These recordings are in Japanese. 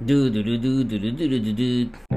ドゥドゥルドゥドゥルドゥルドゥドゥ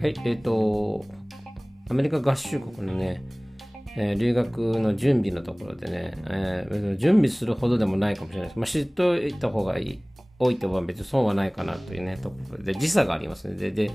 はい、えっ、と、アメリカ合衆国のね、えー留学の準備のところでね、えー準備するほどでもないかもしれないです。まあ、知っておいた方がいい。おいては別に損はないかなというね、ところで、時差がありますね。で、で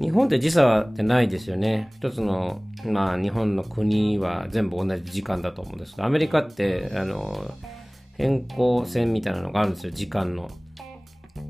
日本って時差ってないですよね。一つの、まあ、日本の国は全部同じ時間だと思うんですけど、アメリカって、あの、変更線みたいなのがあるんですよ、時間の。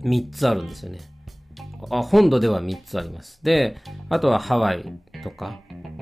3つあるんですよね。あ本土では3つあります。で、あとはハワイとか、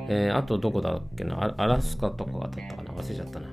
えーあとどこだっけな、アアラスカとかだったかな、忘れちゃったな。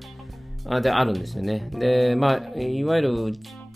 あで、あるんですよね。で、まあ、いわゆる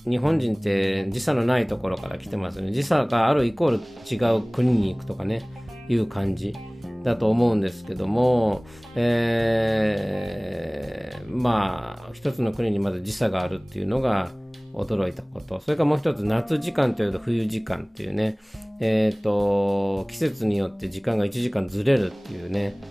日本人って時差のないところから来てますよね。時差があるイコール違う国に行くとかね、いう感じだと思うんですけども、えーまあ、一つの国にまだ時差があるっていうのが、驚いたこと。それからもう一つ、夏時間というと冬時間っていうね、えっ、と、季節によって時間が1時間ずれるっていうね、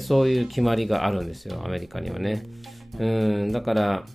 そういう決まりがあるんですよ、アメリカにはね。うん、だから、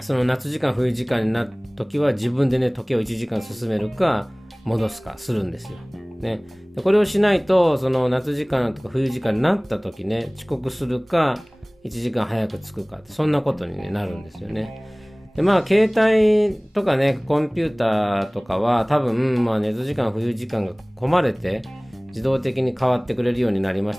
その夏時間、冬時間になった時は自分でね、時計を1時間進めるか、戻すかするんですよ。ね。でこれをしないと、その夏時間とか冬時間になった時ね、遅刻するか、1時間早く着くかって、そんなことに、ね、なるんですよね。でまあ、携帯とかね、コンピューターとかは多分、まあ、寝時間、冬時間が込まれて、自動的に変わってくれるようになりまし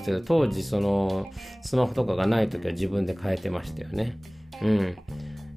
たけど、当時、その、スマホとかがない時は自分で変えてましたよね。うん。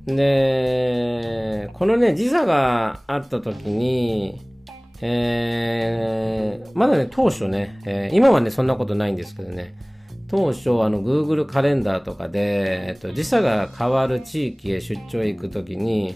で、このね、時差があった時に、えーまだね、当初ね、えー今はね、そんなことないんですけどね、当初、あの、Google カレンダーとかで、えっと、時差が変わる地域へ出張へ行くときに、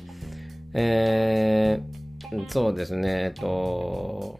えーそうですね、えっと、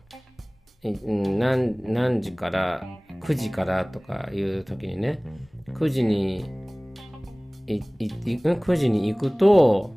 何何時から9時からとかいう時にね9時に9時に行くと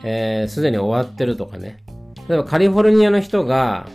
すで、ー既に終わってるとかね。例えばカリフォルニアの人が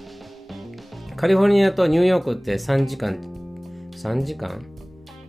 カリフォルニアとニューヨークって3時間3時間？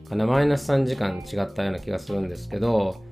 かな？マイナス3時間違ったような気がするんですけど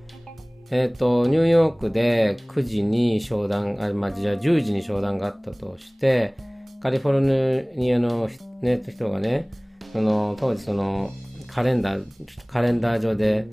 えっ、と、ニューヨークで9時に商談、あまあ、じゃあ10時に商談があったとして、カリフォルニアの、ね、人がね、その当時そのカレンダー、カレンダー上で、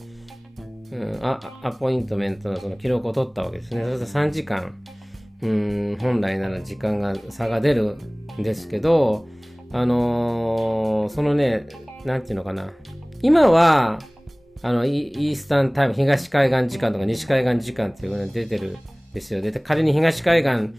うん、アアポイントメントのその記録を取ったわけですね。そうすると3時間、うん、本来なら時間が差が出るんですけど、あのーそのね、なんていうのかな。今は、あの、イイースタンタイム、東海岸時間とか西海岸時間っていうのが出てるんですよ。で、仮に東海岸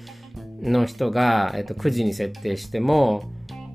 の人が、えっと、9時に設定しても、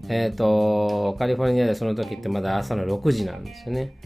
えっと、カリフォルニアでその時ってまだ朝の6時なんですよね。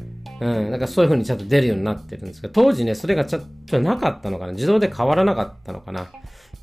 うん。だからそういう風にちゃんと出るようになってるんですけど、当時ね、それがちょっとなかったのかな。自動で変わらなかったのかな。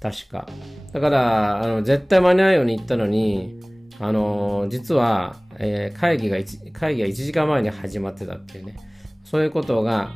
確か。だから、あの、絶対間に合うように言ったのに、あの、実は、えー会議が、会議が1時間前に始まってたっていうね。そういうことが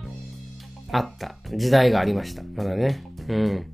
あった時代がありました。まだね。うん。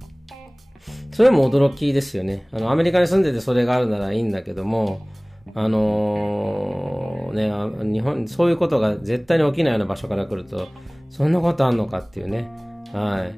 それも驚きですよね。あの、アメリカに住んでてそれがあるならいいんだけども、あのーね、日本、そういうことが絶対に起きないような場所から来ると、そんなことあんのかっていうね、は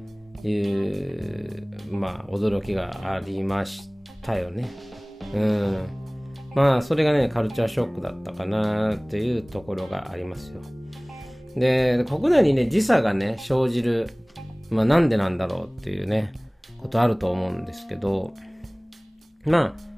い、いう、まあ、驚きがありましたよね。うん。まあ、それがね、カルチャーショックだったかなっていうところがありますよ。で、国内にね、時差がね、生じる、まあ、なんでなんだろうっていうね、ことあると思うんですけど、まあ、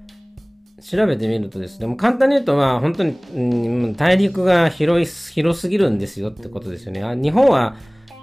調べてみるとですね、もう簡単に言うと、まあ、本当に、うん大陸が広い、広すぎるんですよってことですよね。あ日本は、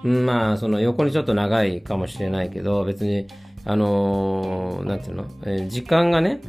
うんまあ、その横にちょっと長いかもしれないけど、別に、あのーなんていうの、えー時間がね、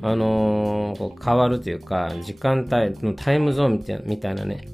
あのーこう変わるというか、時間帯タイムゾーンみたいなたいなね、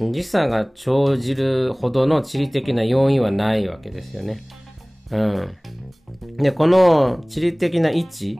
時差が生じるほどの地理的な要因はないわけですよね。うん。で、この地理的な位置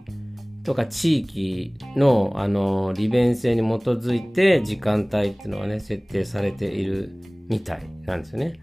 とか地域の、あの、利便性に基づいて時間帯っていうのはね、設定されているみたいなんですよね。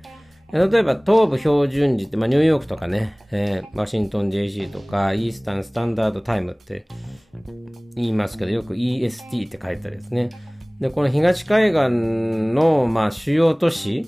例えば、東部標準時って、まあ、ニューヨークとかね、えーワシントン JC とか、イースタンスタンダードタイムって言いますけど、よく EST って書いてあるやつね。で、この東海岸の、まあ、主要都市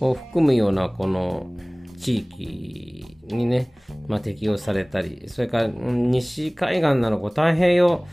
を含むようなこの地域にね、まあ、適用されたり、それから西海岸なのか太平洋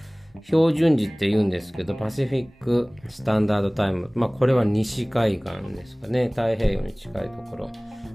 標準時って言うんですけど、パシフィックスタンダードタイム。まあ、これは西海岸ですかね。太平洋に近いところ。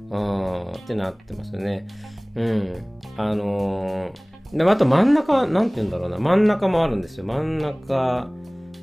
うん、ってなってますよね。うん。あのー、でもあと真ん中、なんて言うんだろうな。真ん中もあるんですよ。真ん中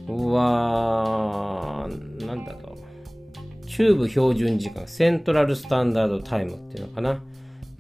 は、なんだろう。中部標準時間、セントラルスタンダードタイムっていうのかな。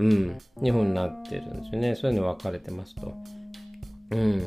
うん。日本になってるんですよね。そういうの分かれてますと。うん。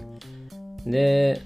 で、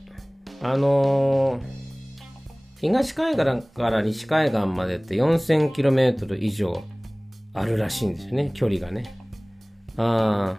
あのー、東海岸から西海岸までって 4000km 以上あるらしいんですよね、距離がね。あ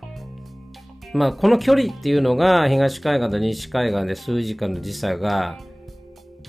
まあ、この距離っていうのが東海岸と西海岸で数時間の時差が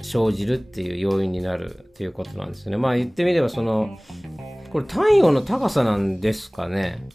生じるっていう要因になるっていうことなんですよね。まあ言ってみればそのこれ太陽の高さなんですかね。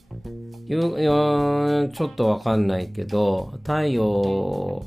ちょっとわかんないけど太陽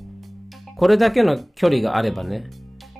これだけの距離があればね、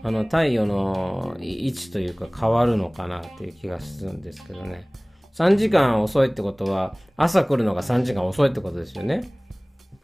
あの太陽の位置というか変わるのかなっていう気がするんですけどね。3時間遅いってことは、朝来るのが3時間遅いってことですよね。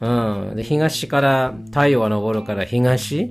うん。で、東から太陽が昇るから東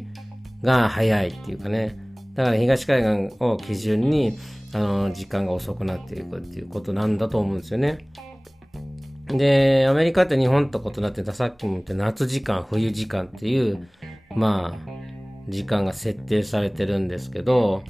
が早いっていうかね。だから東海岸を基準に、あの、時間が遅くなっていくっていうことなんだと思うんですよね。で、アメリカって日本と異なってた、さっきも言った夏時間、冬時間っていう、まあ、時間が設定されてるんですけど、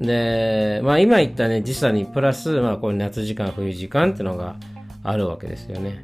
で、まあ今言ったね、時差にプラス、まあこれ夏時間、冬時間っていうのがあるわけですよね。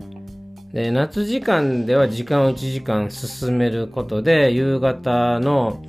で、夏時間では時間を1時間進めることで、夕方の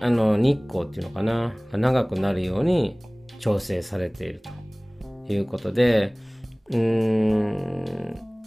あの日光っていうのかな、長くなるように調整されているということで、うん、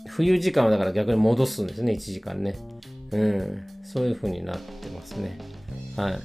冬時間はだから逆に戻すんですね、1時間ね。うん、そういう風になってますね。はい。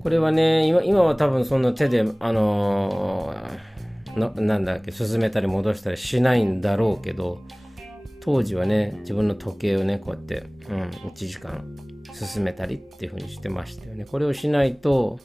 これはね、今今は多分その手で、あのー、なんだっけ、進めたり戻したりしないんだろうけど、当時はね、自分の時計をね、こうやって、うん、1時間進めたりっていう風にしてましたよね。これをしないと、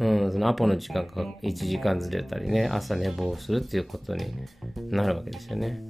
うん、そのアポの時間が1時間ずれたりね、朝寝坊するっていうことになるわけですよね。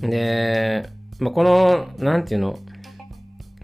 で、まあ、この、なんていうの、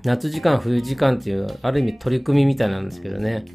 夏時間、冬時間っていう、ある意味取り組みみたいなんですけどね、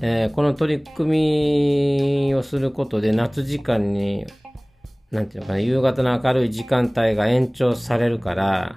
えー、この取り組みをすることで夏時間に、なんていうのかな、夕方の明るい時間帯が延長されるから、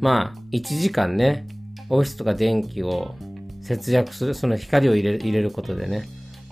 まあ、1時間ね、オフィスとか電気を節約する、その光を入れ入れることでね、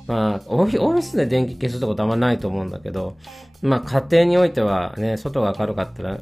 まあ、オフィスで電気消すってことあんまないと思うんだけど、まあ、家庭においてはね、外が明るかったら、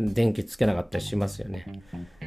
電気つけなかったりしますよね。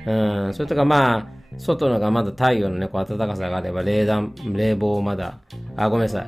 うん、それとかまあ、外のがまだ太陽のね、こう暖かさがあれば、冷暖、冷房をまだ、あ、ごめんなさい。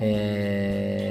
え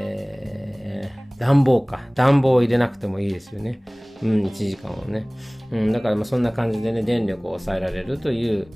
ー、暖房か。暖房を入れなくてもいいですよね。うん、1時間をね。うん、だからまあそんな感じでね、電力を抑えられるという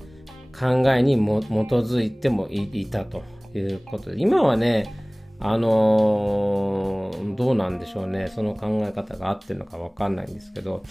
考えに基づいてもいたと。いうことで、今はね、あのー、どうなんでしょうね。その考え方が合ってるのかわかんないんですけど、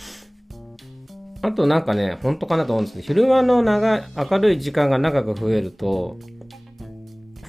あとなんかね、本当かなと思うんですけど、昼間の長い、明るい時間が長く増えると、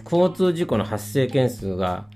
交通事故の発生件数が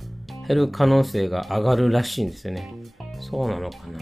減る可能性が上がるらしいんですよね。そうなのかな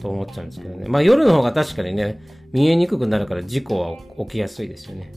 と思っちゃうんですけどね。まあ夜の方が確かにね、見えにくくなるから事故は起きやすいですよね。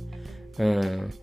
うん。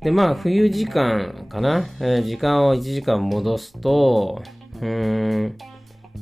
で、まあ、冬時間かな、えー、時間を1時間戻すと、うん、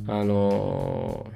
あの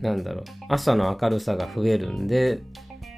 ー、なんだろう、朝の明るさが増えるんで、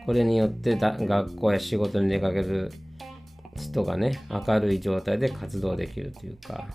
これによってだ学校や仕事に出かける人がね、明るい状態で活動できるというか、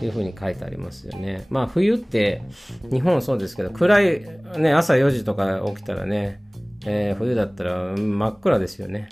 いうふうに書いてありますよね。まあ冬って日本そうですけど暗いね朝4時とか起きたらね、えー、冬だったら真っ暗ですよね。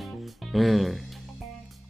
うん。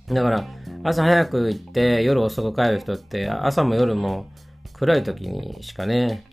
だから朝早く行って夜遅く帰る人って朝も夜も暗い時にしかね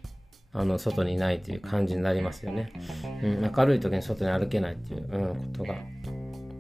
あの外にいないという感じになりますよね、うん、明るい時に外に歩けないっていう、うん、ことが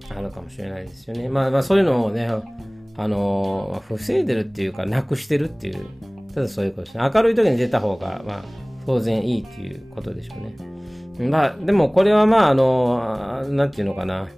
あるかもしれないですよねまあ、まあそういうのをねあの防いでるっていうかなくしてるっていうただそういうことですね明るい時に出た方がまあ当然いいっていうことでしょうねまあでもこれはまああのなんていうのかな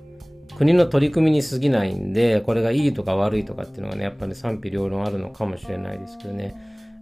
国の取り組みに過ぎないんで、これがいいとか悪いとかっていうのがね、やっぱり、ね、賛否両論あるのかもしれないですけどね。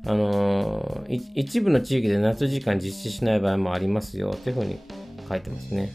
あの、一部の地域で夏時間実施しない場合もありますよっていうふうに書いてますね。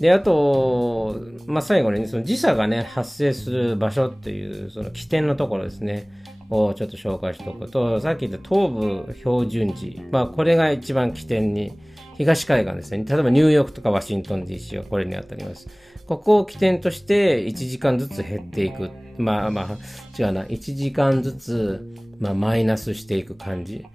で、あと、まあ、最後に、ね、その時差がね、発生する場所っていう、その起点のところですね、をちょっと紹介しておくと、さっき言った東部標準時、まあ、これが一番起点に、東海岸ですね。例えばニューヨークとかワシントン DC がこれに当たります。ここを起点として1時間ずつ減っていく。まあまあ、違うな。1時間ずつ、まあ、マイナスしていく感じ。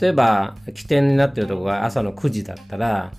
例えば、起点になってるところが朝の9時だったら、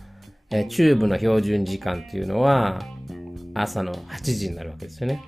え中部の標準時間っていうのは朝の8時になるわけですよね。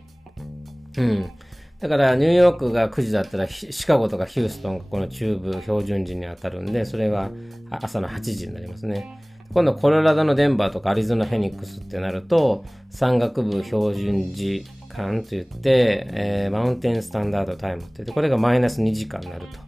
うん。だからニューヨークが9時だったらシカゴとかヒューストンがこの中部標準時に当たるんでそれが朝の8時になりますね。今度コロラドのデンバーとかアリゾナ・フェニックスってなると山岳部標準時間といって、えー、マウンテンスタンダードタイムって言ってこれがマイナス2時間になると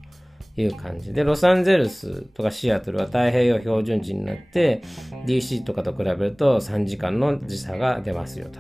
いう感じでロサンゼルスとかシアトルは太平洋標準時になって DC とかと比べると3時間の時差が出ますよと。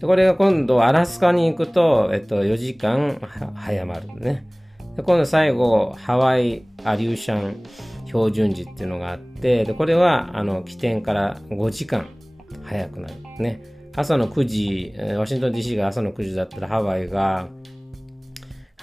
でこれが今度アラスカに行くと、えっと、4時間早まるね。で今度最後ハワイアリューシャン標準時っていうのがあってでこれはあの起点から5時間早くなるね朝の9時ワシントン DC が朝の9時だったらハワイが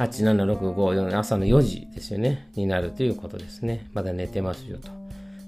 8765朝の4時ですよねになるということですね。まだ寝てますよと。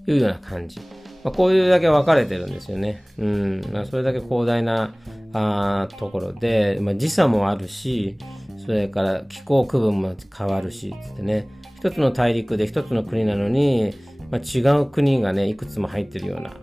いうような感じ、まあ、こういうだけ分かれてるんですよね。うん、まあ、それだけ広大なあところで、まあ、時差もあるしそれから気候区分も変わるしつってね。一つの大陸で一つの国なのに、まあ、違う国がねいくつも入ってるような、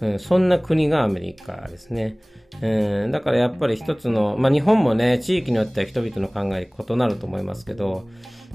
うん、そんな国がアメリカですね、うん、だからやっぱり一つの、まあ、日本もね地域によっては人々の考え異なると思いますけど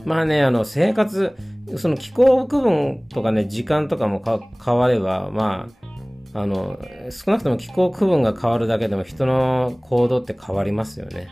まあねあの生活その気候区分とかね時間とかも変わればまああの少なくとも気候区分が変わるだけでも人の行動って変わりますよね。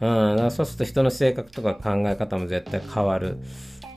うん、そうすると人の性格とか考え方も絶対変わる。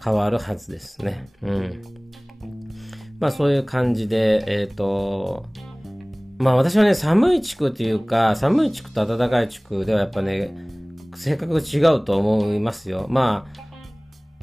変わるはずですね。うん。まあそういう感じで、えっ、ー、と、まあ私はね、寒い地区というか、寒い地区と暖かい地区ではやっぱね、性格が違うと思いますよ。まあ、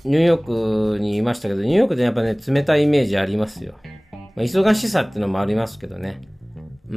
ニューヨークにいましたけど、ニューヨークでやっぱね、冷たいイメージありますよ。まあ、忙しさっていうのもありますけどね。うー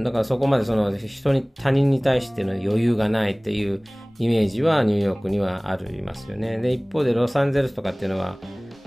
ん、だからそこまでその人に、他人に対しての余裕がないっていうイメージはニューヨークにはありますよね。で、一方でロサンゼルスとかっていうのは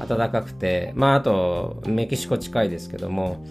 暖かくて、まああとメキシコ近いですけども、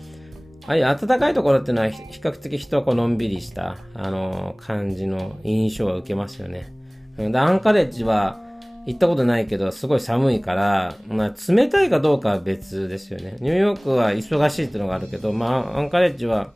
ああい暖かいところっていうのは比較的人はこうのんびりしたあの感じの印象を受けますよね。で、アンカレッジは行ったことないけど、すごい寒いから、まあ、冷たいかどうかは別ですよね。ニューヨークは忙しいっていうのがあるけど、まあ、アンカレッジは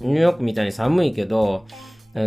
ニューヨークみたいに寒いけど、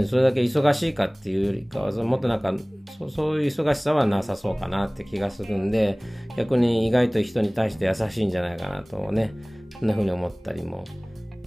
それだけ忙しいかっていうよりかは、もっとなんかそ、そういう忙しさはなさそうかなって気がするんで、逆に意外と人に対して優しいんじゃないかなとね、そんな風に思ったりも、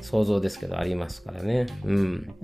想像ですけどありますからね。うん。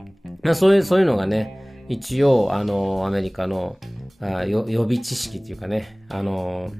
まあ、そういう、そういうのがね、一応、あの、アメリカのあ予備知識っていうかね、あの、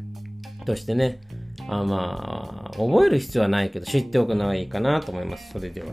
としてね、あまあ、覚える必要はないけど、知っておくのはいいかなと思います。それでは。